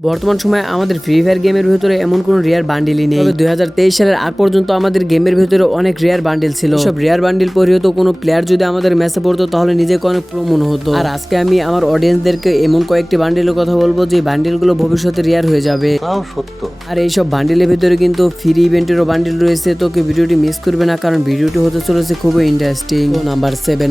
বর্তমান সময়ে আমাদের ফ্রি ফায়ার গেমের ভিতরে এমন কোনো রেয়ার বান্ডিলই নেই। তবে দুই সালের আগ পর্যন্ত আমাদের গেমের ভিতরে অনেক রেয়ার বান্ডিল ছিল। সব রেয়ার বান্ডিল পরিহত কোনো প্লেয়ার যদি আমাদের ম্যাচে পড়তো তাহলে নিজেকে অনেক প্রো মনে হতো। আর আজকে আমি আমার অডিয়েন্সদেরকে এমন কয়েকটি বান্ডিলের কথা বলব যে বান্ডিলগুলো ভবিষ্যতে রেয়ার হয়ে যাবে। সত্য। আর এইসব বান্ডিলের ভিতরে কিন্তু ফ্রি ইভেন্টেরও বান্ডিল রয়েছে তো কেউ ভিডিওটি মিস করবে না কারণ ভিডিওটি হতে চলেছে খুবই ইন্টারেস্টিং নাম্বার সেভেন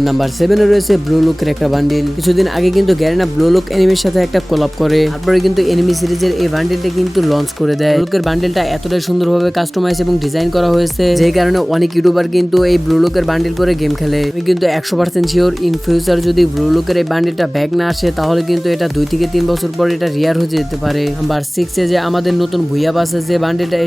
নাম্বার সেভেনে রয়েছে ব্লু লুকের একটা বান্ডিল কিছুদিন আগে কিন্তু গ্যারেনা ব্লু লুক এনিমির সাথে একটা কোলাপ করে। তারপরে কিন্তু এনিমি সিরিজের এই বান্ডিলটা কিন্তু লঞ্চ করে দেয়। ব্লু লুকের বান্ডিলটা এতটাই সুন্দরভাবে কাস্টমাইজ এবং ডিজাইন করা হয়েছে যে কারণে অনেক ইউটিউবার কিন্তু এই ব্লু লুকের বান্ডিল পরে গেম খেলে। আমি কিন্তু একশো পার্সেন্ট শিওর ইন ফিউচার যদি ব্লু লুকের এই বান্ডিলটা ব্যাক না আসে, তাহলে কিন্তু এটা দুই থেকে তিন বছর পর এটা রিয়ার হয়ে যেতে পারে। নাম্বার সিক্সে যে আমাদের নতুন ভুইয়া বাসে যে বান্ডিলটা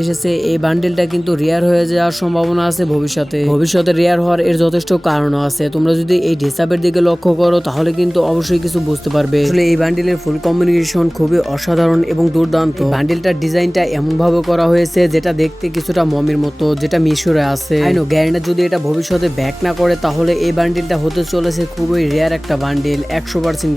এসেছে, এই বান্ডিলটা কিন্তু রিয়ার হয়ে যাওয়ার সম্ভাবনা আছে ভবিষ্যতে। ভবিষ্যতে রিয়ার হওয়ার এর যথেষ্ট কারণও আছে। তোমরা যদি এই ডিসাবের দিকে লক্ষ্য করো, তাহলে কিন্তু অবশ্যই কিছু বুঝতে পারবে। আসলে এই বান্ডিলের ফুল কমিউনিকেশন খুবই অসাধারণ এবং দুর্দান্ত। বান্ডিলটার ডিজাইনটা এমন ভাবে করা হয়েছে যেটা দেখতে কিছুটা মমির মতো যেটা মিশরে আছে। আইনো গ্যারেন্টা যদি এটা ভবিষ্যতে ব্যাক না করে তাহলে এই বান্ডিলটা হতে চলেছে খুবই রেয়ার একটা বান্ডিল একশো পার্সেন্ট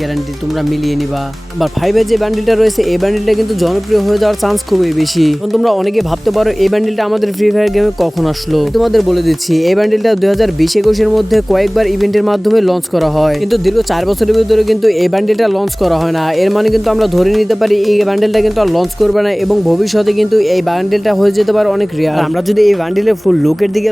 গ্যারান্টি তোমরা মিলিয়ে নিবা। আবার ফাইভের যে বান্ডিলটা রয়েছে এই বান্ডিলটা কিন্তু জনপ্রিয় হয়ে যাওয়ার চান্স খুবই বেশি। তোমরা অনেকে ভাবতে পারো এই বান্ডিলটা আমাদের ফ্রি ফায়ার গেমে কখন আসলো? তোমাদের বলে দিচ্ছি এই বান্ডিলটা দুই হাজার বিশ একুশের মধ্যে কয়েকবার ইভেন্টের মাধ্যমে লঞ্চ করা হয়। কিন্তু দীর্ঘ চার বছরের ভিতরে কিন্তু এই বান্ডিলটা লঞ্চ করা হয় না। এর মানে কিন্তু আমরা ধরে নিতে পারি এই বান্ডিলটা কিন্তু আর লঞ্চ করবে না এবং ভবিষ্যতে কিন্তু এই বান্ডিলটা হয়ে যেতে পারে অনেক রিয়ার আমরা যদি এই বান্ডিলের ফুল লুকের দিকে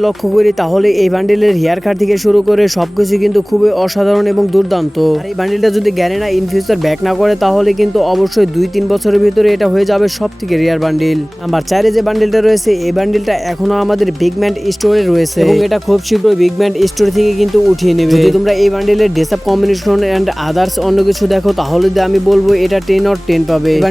লক্ষ্য করি তাহলে এই বান্ডিলের হেয়ার কাট থেকে শুরু করে সবকিছু কিন্তু খুবই অসাধারণ এবং দুর্দান্ত। আর এই বান্ডিলটা যদি গ্যারেনা ইন ফিউচার ব্যাক না করে তাহলে কিন্তু অবশ্যই দুই তিন বছরের ভিতরে এটা হয়ে যাবে সব থেকে রিয়ার বান্ডিল নাম্বার চারে যে বান্ডিলটা রয়েছে এই বান্ডিলটা এখনও আমাদের বিগম্যান্ড স্টোরে রয়েছে। এবং এটা খুব শীঘ্রই বিগম্যান্ড স্টোর থেকে কিন্তু উঠিয়ে নেবে। যদি তোমরা এই বান্ডিলের ডেসাপ কম্বিনেশন এন্ড আদার্স অন্য কিছু দেখো তাহলে আমি বলব এটা টেন অর টেন পাবে। এই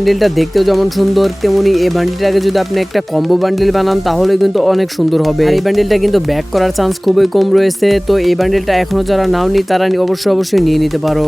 বান্ডিলটা দেখতেও যেমন সুন্দর, তেমনি এই বান্ডিলটাকে যদি আপনি একটা কম্বো বান্ডিল বানান তাহলে কিন্তু অনেক সুন্দর হবে। এই বান্ডিলটা কিন্তু ব্যাক করার চান্স খুবই কম রয়েছে, তো এই বান্ডিলটা এখনও যারা নাওনি, তারা অবশ্যই অবশ্যই নিয়ে নিতে পারো।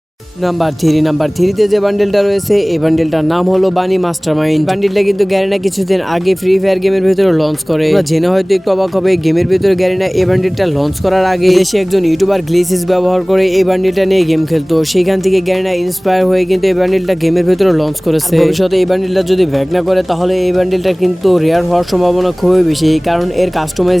নাম্বার থ্রি নাম্বার থ্রিতে যে বান্ডেলটা রয়েছে, এই বান্ডেলটার নাম হলো বানি মাস্টার মাইন্ড বান্ডেলটা কিন্তু গ্যারেনা কিছুদিন আগে ফ্রি ফায়ার গেমের ভিতরে লঞ্চ করে। জেনে হয়তো একটু অবাক হবে গেমের ভিতরে গ্যারেনা এই বান্ডেলটা লঞ্চ করার আগে দেশে একজন ইউটিউবার গ্লিসিস ব্যবহার করে এই বান্ডেলটা নিয়ে গেম খেলতো। সেখান থেকে গ্যারেনা ইন্সপায়ার হয়ে কিন্তু এই বান্ডেলটা গেমের ভিতরে লঞ্চ করেছে। ভবিষ্যতে এই বান্ডেলটা যদি ব্যাক না করে, তাহলে এই বান্ডেলটা কিন্তু রেয়ার হওয়ার সম্ভাবনা খুবই বেশি, কারণ এর কাস্টমাইজ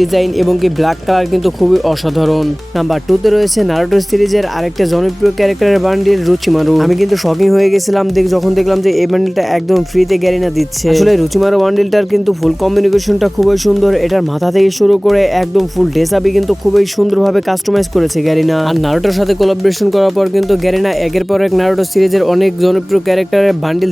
ডিজাইন এবং কি ব্ল্যাক কালার কিন্তু খুবই অসাধারণ। নাম্বার টুতে রয়েছে নারুটো সিরিজের আরেকটা জনপ্রিয় ক্যারেক্টারের বান্ডিল রুচিমারু আমি কিন্তু শকিং হয়ে গেছিলাম দেখ যখন দেখলাম যে এই বান্ডিলটা একদম ফ্রিতে গ্যারিনা দিচ্ছে। আসলে রুচিমারু বান্ডিলটার কিন্তু ফুল কমিউনিকেশনটা খুবই সুন্দর। এটার মাথা থেকে শুরু করে একদম ফুল ডেসাবি কিন্তু খুবই সুন্দরভাবে কাস্টমাইজ করেছে গ্যারিনা আর নারুটোর সাথে কোলাবোরেশন করার পর কিন্তু গ্যারিনা একের পর এক নারুটো সিরিজের অনেক জনপ্রিয় ক্যারেক্টারের বান্ডিল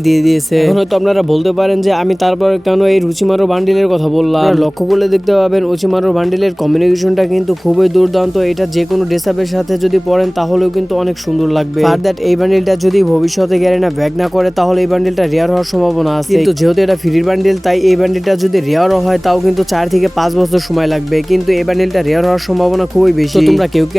দিয়ে দিয়েছে। এখন হয়তো আপনারা বলতে পারেন যে আমি তারপর কেন এই রুচিমারু বান্ডিলের কথা বললাম। লক্ষ্য করলে দেখতে পাবেন রুচিমারু বান্ডিলের কমিউনিকেশনটা কিন্তু খুবই দুর্দান্ত। এটা যে কোনো ডেসাপের সাথে যদি পড়েন তাহলেও কিন্তু অনেক সুন্দর লাগবে। আর দ্যাট এই বান্ডিলটা যদি ভবিষ্যতে গ্যারেনা ব্যাগ না করে তাহলে এই বান্ডিলটা রেয়ার হওয়ার সম্ভাবনা আছে। কিন্তু যেহেতু এটা ফ্রির বান্ডিল তাই এই বান্ডিলটা যদি রেয়ারও হয় তাও কিন্তু চার থেকে পাঁচ বছর সময় লাগবে। কিন্তু এই বান্ডিলটা রেয়ার হওয়ার সম্ভাবনা খুবই বেশি। তো তোমরা কেউ কে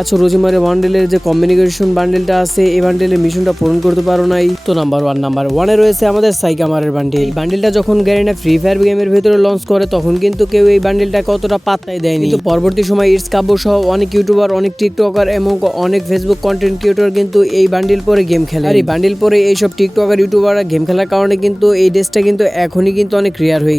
আছো রোজিমারে বান্ডিলের যে কমিউনিকেশন বান্ডিলটা আছে এই বান্ডিলের মিশনটা পূরণ করতে পারো নাই? তো নাম্বার ওয়ান নাম্বার ওয়ানে রয়েছে আমাদের সাইকামারের বান্ডিল বান্ডিলটা যখন গ্যারেনা ফ্রি ফায়ার গেমের ভিতরে লঞ্চ করে তখন কিন্তু কেউ এই বান্ডিলটা কতটা পাত্তাই দেয়নি। কিন্তু পরবর্তী সময় ইটস কাব্য সহ অনেক ইউটিউবার অনেক টিকটকার এবং অনেক ফেসবুক কন্টেন্ট ক্রিয়েটর কিন্তু এই বান্ডিল পরে গেম খেলে আর এই বান্ডিল পরে এইসব টিকটকার ইউটিউবাররা গেম খেলার কারণে কিন্তু এই ড্রেসটা কিন্তু এখনই কিন্তু অনেক রেয়ার হয়ে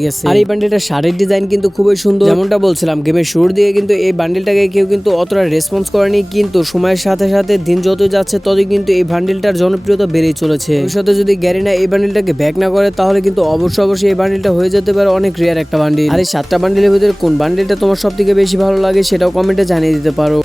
গেছে। আর এই বান্ডিলটা শাড়ির ডিজাইন কিন্তু খুবই সুন্দর। যেমনটা বলছিলাম গেমের শুরুর দিকে কিন্তু এই বান্ডিলটাকে কেউ কিন্তু অতটা রেসপন্স করেনি কিন্তু সময়ের সাথে সাথে দিন যত যাচ্ছে ততই কিন্তু এই বান্ডিলটার জনপ্রিয়তা বেড়েই চলেছে। ভবিষ্যতে যদি গ্যারিনা এই বান্ডিলটাকে ব্যাক না করে তাহলে কিন্তু অবশ্যই অবশ্যই এই বান্ডিলটা হয়ে যেতে পারে অনেক রেয়ার একটা বান্ডিল আর এই সাতটা বান্ডিলের ভিতরে কোন বান্ডিলটা তোমার সব থেকে বেশি ভালো লাগে সেটাও কমেন্টে জানিয়ে দিতে পারো।